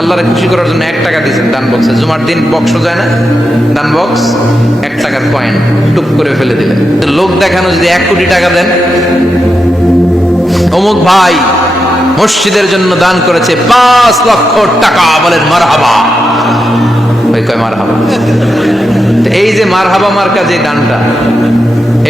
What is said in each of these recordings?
আল্লাহরে খুশি করার জন্য এক টাকা দিয়েছেন, দান বক্সে জুমার দিন বক্স যায় না, দান বক্স এক টাকার কয়েন টুক করে ফেলে দিলেন। লোক দেখানো যদি এক কোটি টাকা দেন, অমুক ভাই মসজিদের জন্য দান করেছে পাঁচ লক্ষ টাকা, বলেন মারহাবা। ওই কয় মারহাবা? তো এই যে মারহাবা মার্কা যে দানটা,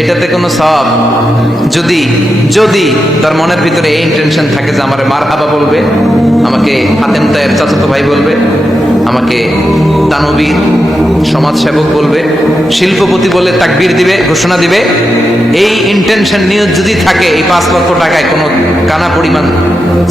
এটাতে কোনো সব যদি যদি, তার মনের ভিতরে এই ইন্টেনশন থাকে যে আমার মারহাবা বলবে আমাকে হাতেম তায়ের চাচাতো ভাই বলবে, আমাকে দানবীর সমাজসেবক বলবে, শিল্পপতি বলে তাকবির দিবে, ঘোষণা দিবে। এই ইন্টেনশন নিয়ে যদি থাকে, এই পাঁচ লক্ষ টাকায় কোনো কানা পরিমাণ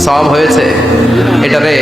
সব হয়েছে, এটারে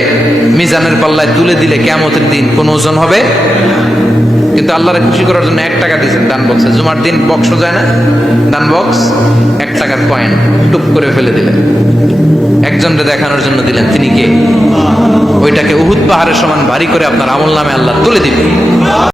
মিজানের পাল্লায় তুলে দিলে কেমতের দিন কোনো ওজন হবে? কিন্তু আল্লাহরে খুশি করার জন্য এক টাকা দিয়েছেন দান বক্সে জুমার দিন বক্স যায় না, দান বক্স এক টাকার কয়েন টুপ করে ফেলে দিলেন। একজনকে দেখানোর জন্য দিলেন, তিনি কে? ওইটাকে উহুদ পাহাড়ের সমান ভারী করে আপনার আমল নামে আল্লাহ তুলে দিবে